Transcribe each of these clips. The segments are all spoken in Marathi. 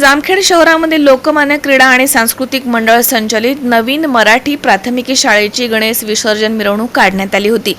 जामखेड शहरामध्ये लोकमान्य क्रीडा आणि सांस्कृतिक मंडळ संचलित नवीन मराठी प्राथमिकी शाळेची गणेश विसर्जन मिरवणूक काढण्यात आली होती.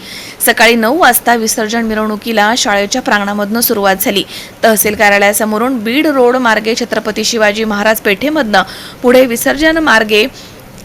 सकाळी नऊ वाजता विसर्जन मिरवणुकीला शाळेच्या प्रांगणामधनं सुरुवात झाली. तहसील कार्यालयासमोरून बीड रोड मार्गे छत्रपती शिवाजी महाराज पेठेमधनं पुढे विसर्जन मार्गे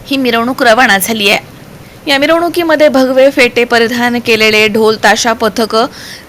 ही मिरवणूक रवाना झाली आहे. या मिरवणुकीमध्ये भगवे फेटे परिधान केलेले ढोल ताशा पथक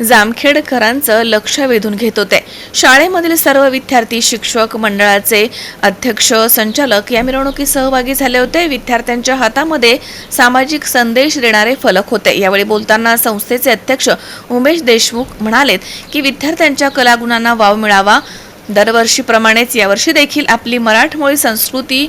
जामखेडकरांचं लक्ष वेधून घेत होते. शाळेमधील सर्व विद्यार्थी शिक्षक मंडळाचे अध्यक्ष संचालक या मिरवणुकीत सहभागी झाले होते. विद्यार्थ्यांच्या हातामध्ये सामाजिक संदेश देणारे फलक होते. यावेळी बोलताना संस्थेचे अध्यक्ष उमेश देशमुख म्हणालेत की विद्यार्थ्यांच्या कलागुणांना वाव मिळावा. दरवर्षीप्रमाणेच यावर्षी देखील आपली मराठमोळी संस्कृती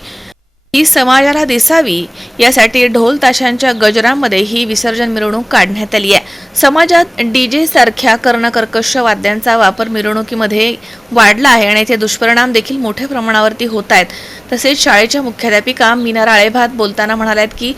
ही समाजाला दिसावी यासाठी ढोल ताशांच्या गजरामध्ये ही विसर्जन मिरवणूक काढण्यात आली आहे. समाजात डीजे सारख्या कर्णकर्कश वाद्यांचा वापर मिरवणुकीमध्ये वाढला आहे आणि याचे दुष्परिणाम देखील मोठ्या प्रमाणावरती होत आहेत. तसेच शाळेच्या मुख्याध्यापिका मीना राळेभात बोलताना म्हणाल्यात की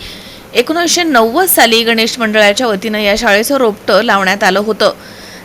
एकोणीसशे नव्वद साली गणेश मंडळाच्या वतीनं या शाळेचं रोपटं लावण्यात आलं होतं.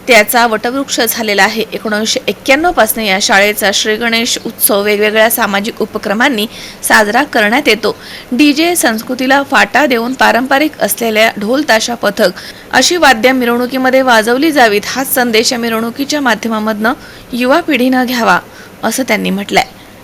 त्याचा वटवृक्ष झालेला आहे. एकोणीसशे एक्क्याण्णवपासून या शाळेचा श्रीगणेश उत्सव वेगवेगळ्या सामाजिक उपक्रमांनी साजरा करण्यात येतो. डीजे संस्कृतीला फाटा देऊन पारंपरिक असलेल्या ढोल ताशा पथक अशी वाद्य मिरवणुकीमध्ये वाजवली जावीत हाच संदेश या मिरवणुकीच्या माध्यमामधनं युवा पिढीनं घ्यावा असं त्यांनी म्हटलंय.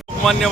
लोकमान्य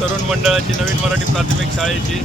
तरुण मंडळाची नवीन मराठी प्राथमिक शाळेची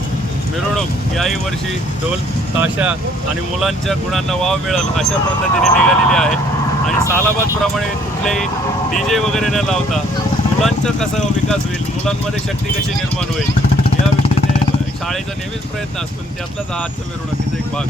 मिरवणूक याही वर्षी ढोल ताशा आणि मुलांच्या गुणांना वाव मिळेल अशा पद्धतीने निघालेली आहे. आणि सालाबादप्रमाणे कुठलेही डी जे वगैरे न लावता मुलांचा कसा विकास होईल मुलांमध्ये शक्ती कशी निर्माण होईल या व्यक्तीने शाळेचा नेहमीच प्रयत्न असतो आणि त्यातलाच हा आजच्या मिरवणुकीचा एक भाग.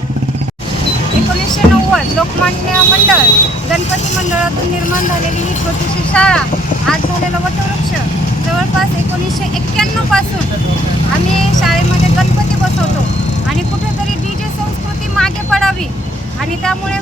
एकोणीसशे नव्वद लोकमान्य मंडळ गणपती मंडळातून निर्माण झालेली ही छोटीशी शाळा आज झालेला वटवृक्ष. जवळपास एकोणीसशे एक्क्याण्णवपासून आम्ही शाळेमध्ये गणपती बसवतो आणि कुठेतरी डी जे संस्कृती मागे पडावी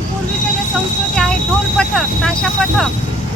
आपण पूर्वीच्या ज्या संस्कृती आहे ढोल पथक ताशा पथक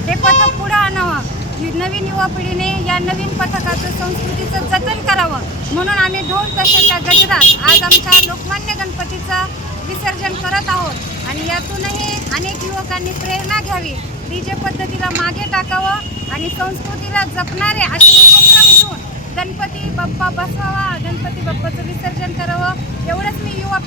ते पथक पुढं आणावं. नवीन युवा पिढीने या नवीन पथकाचं संस्कृतीचं जतन करावं. म्हणून आम्ही ढोल तशाच्या गजरात आज आमच्या लोकमान्य गणपतीचं विसर्जन करत आहोत. आणि यातूनही अनेक युवकांनी प्रेरणा घ्यावी. डीजे पद्धतीला मागे टाकावं आणि संस्कृतीला जपणारे असे उपक्रम घेऊन गणपती बाप्पा बसवावा गणपती बाप्पाचं विसर्जन करावं. एवढंच मी युवा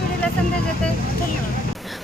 पिढीला संदेश देते. धन्यवाद.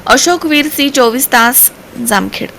अशोक वीर सी चोवीस तास जामखेड.